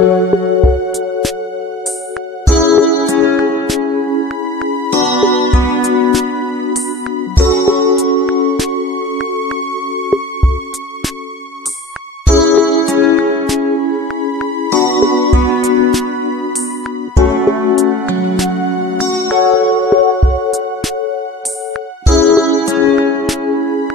Música